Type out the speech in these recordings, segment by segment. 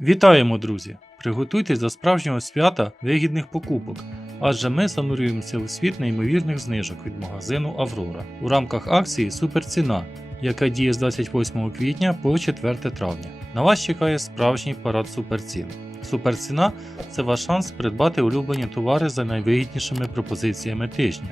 Вітаємо, друзі! Приготуйтесь до справжнього свята вигідних покупок, адже ми занурюємося у світ неймовірних знижок від магазину Аврора у рамках акції Суперціна, яка діє з 28 квітня по 4 травня. На вас чекає справжній парад суперцін. Суперціна це ваш шанс придбати улюблені товари за найвигіднішими пропозиціями тижня.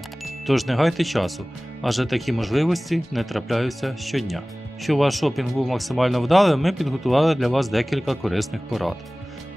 Тож не гайте часу, адже такі можливості не трапляються щодня. Щоб ваш шопінг був максимально вдалим, ми підготували для вас декілька корисних порад.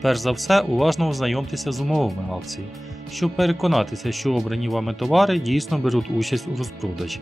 Перш за все, уважно ознайомтеся з умовами акції, щоб переконатися, що обрані вами товари дійсно беруть участь у розпродажі.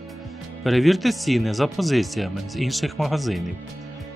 Перевірте ціни за позиціями з інших магазинів.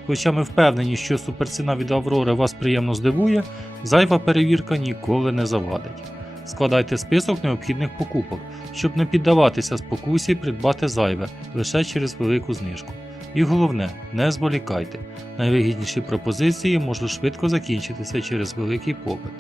Хоча ми впевнені, що суперціна від Аврори вас приємно здивує, зайва перевірка ніколи не завадить. Складайте список необхідних покупок, щоб не піддаватися спокусі придбати зайве лише через велику знижку. І головне, не зволікайте. Найвигідніші пропозиції можуть швидко закінчитися через великий попит.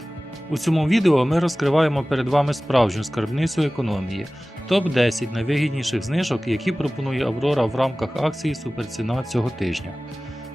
У цьому відео ми розкриваємо перед вами справжню скарбницю економії, топ-10 найвигідніших знижок, які пропонує Аврора в рамках акції Суперціна цього тижня.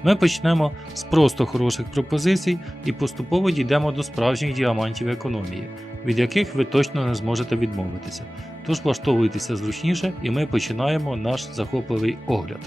Ми почнемо з просто хороших пропозицій і поступово дійдемо до справжніх діамантів економії, від яких ви точно не зможете відмовитися. Тож влаштовуйтеся зручніше і ми починаємо наш захопливий огляд.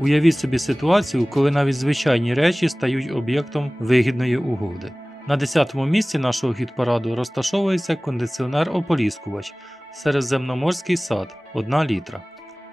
Уявіть собі ситуацію, коли навіть звичайні речі стають об'єктом вигідної угоди. На 10-му місці нашого хіт-параду розташовується кондиціонер-ополіскувач Середземноморський сад 1 літра.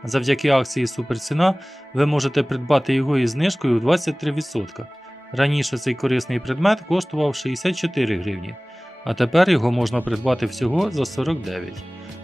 Завдяки акції Суперціна ви можете придбати його із знижкою у 23%. Раніше цей корисний предмет коштував 64 гривні, а тепер його можна придбати всього за 49.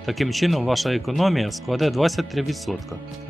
Таким чином, ваша економія складе 23%.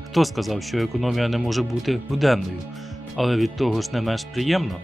Хто сказав, що економія не може бути буденною, але від того ж не менш приємно?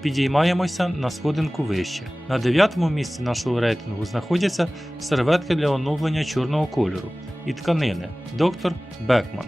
Підіймаємося на сходинку вище. На дев'ятому місці нашого рейтингу знаходяться серветки для оновлення чорного кольору і тканини доктор Бекман.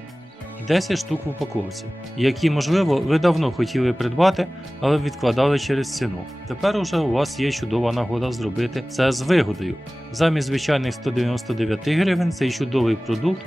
10 штук в упаковці, які, можливо, ви давно хотіли придбати, але відкладали через ціну. Тепер уже у вас є чудова нагода зробити це з вигодою. Замість звичайних 199 гривень цей чудовий продукт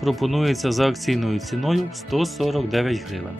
пропонується за акційною ціною 149 гривень.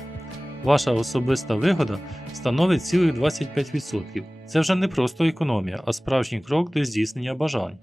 Ваша особиста вигода становить цілих 25%. Це вже не просто економія, а справжній крок до здійснення бажань.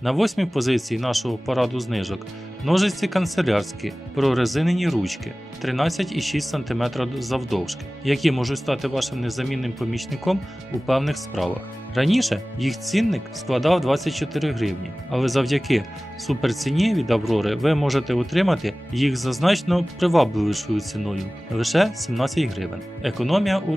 На восьмій позиції нашого параду знижок ножиці канцелярські прорезинені ручки 13,6 см завдовжки, які можуть стати вашим незамінним помічником у певних справах. Раніше їх цінник складав 24 гривні, але завдяки суперціні від Аврори ви можете отримати їх за значно привабливішою ціною лише 17 гривень. Економія у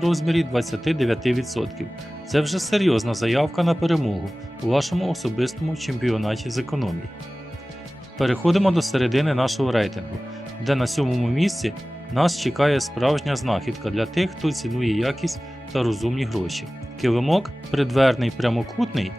розмірі 29%. Це вже серйозна заявка на перемогу у вашому особистому чемпіонаті з економії. Переходимо до середини нашого рейтингу, де на сьомому місці нас чекає справжня знахідка для тих, хто цінує якість та розумні гроші. Килимок придверний прямокутний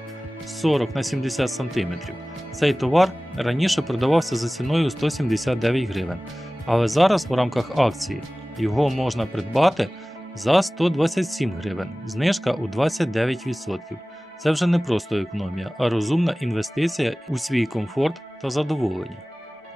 40 на 70 см. Цей товар раніше продавався за ціною 179 гривень, але зараз в рамках акції його можна придбати за 127 гривень, знижка у 29%. Це вже не просто економія, а розумна інвестиція у свій комфорт та задоволення.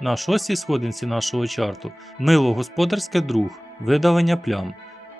На шостій сходинці нашого чарту мило господарське друг, видалення плям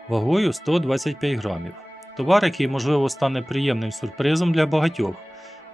вагою 125 грамів. Товар, який можливо стане приємним сюрпризом для багатьох.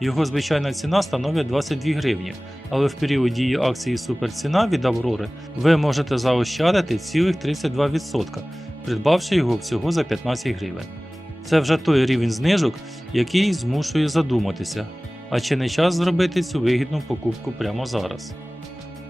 Його звичайна ціна становить 22 гривні, але в період дії акції Суперціна від Аврори ви можете заощадити цілих 32%, придбавши його всього за 15 гривень. Це вже той рівень знижок, який змушує задуматися, а чи не час зробити цю вигідну покупку прямо зараз.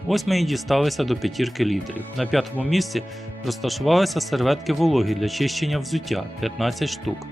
Ось ми і дісталися до п'ятірки лідерів. На п'ятому місці розташувалися серветки вологі для чищення взуття 15 штук,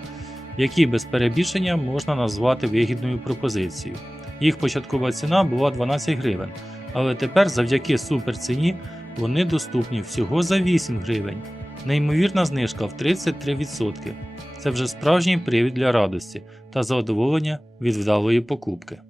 які без перебільшення можна назвати вигідною пропозицією. Їх початкова ціна була 12 гривень, але тепер завдяки суперціні вони доступні всього за 8 гривень. Неймовірна знижка в 33%. Це вже справжній привід для радості та задоволення від вдалої покупки.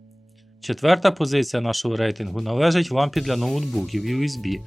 Четверта позиція нашого рейтингу належить лампі для ноутбуків USB,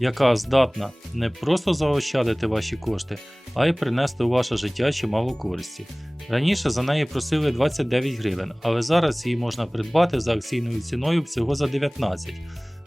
яка здатна не просто заощадити ваші кошти, а й принести у ваше життя чимало користі. Раніше за неї просили 29 гривень, але зараз її можна придбати за акційною ціною всього за 19,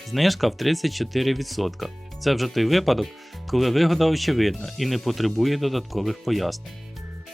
знижка в 34%. Це вже той випадок, коли вигода очевидна і не потребує додаткових пояснень.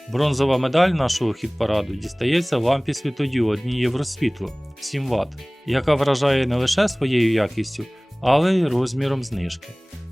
Бронзова медаль нашого хіт-параду дістається лампі світодіодній Євросвітло 7 Вт, яка вражає не лише своєю якістю, але й розміром знижки.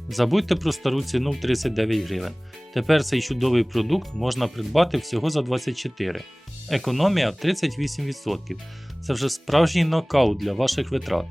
Забудьте про стару ціну в 39 гривень. Тепер цей чудовий продукт можна придбати всього за 24. Економія 38%. Це вже справжній нокаут для ваших витрат.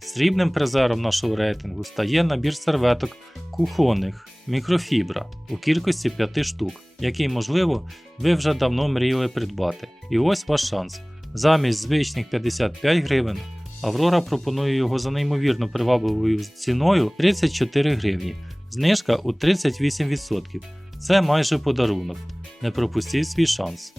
Срібним призером нашого рейтингу стає набір серветок кухонних мікрофібра у кількості 5 штук, який, можливо, ви вже давно мріяли придбати. І ось ваш шанс. Замість звичних 55 гривень Аврора пропонує його за неймовірно привабливою ціною 34 гривні. Знижка у 38%. Це майже подарунок. Не пропустіть свій шанс.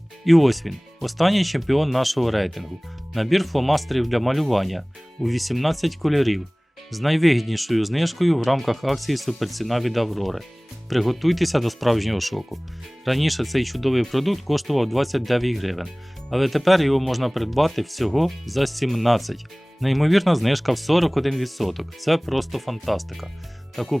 І ось він, останній чемпіон нашого рейтингу. Набір фломастерів для малювання у 18 кольорів з найвигіднішою знижкою в рамках акції Суперціна від Аврори. Приготуйтеся до справжнього шоку. Раніше цей чудовий продукт коштував 29 гривень, але тепер його можна придбати всього за 17. Неймовірна знижка в 41%. Це просто фантастика. Таку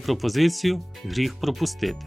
пропозицію гріх пропустити.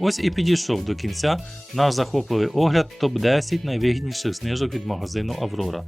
Ось і підійшов до кінця наш захопливий огляд топ-10 найвигідніших знижок від магазину Аврора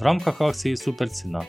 в рамках акції Суперціна.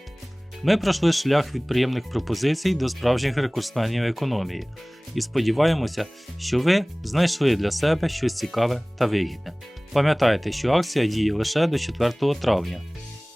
Ми пройшли шлях від приємних пропозицій до справжніх рекордсменів економії і сподіваємося, що ви знайшли для себе щось цікаве та вигідне. Пам'ятайте, що акція діє лише до 4 травня,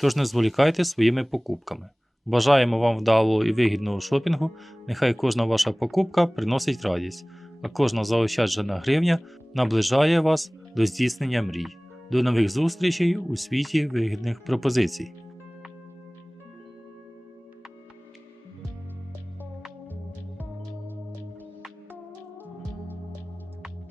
тож не зволікайте своїми покупками. Бажаємо вам вдалого і вигідного шопінгу, нехай кожна ваша покупка приносить радість, а кожна заощаджена гривня наближає вас до здійснення мрій. До нових зустрічей у світі вигідних пропозицій.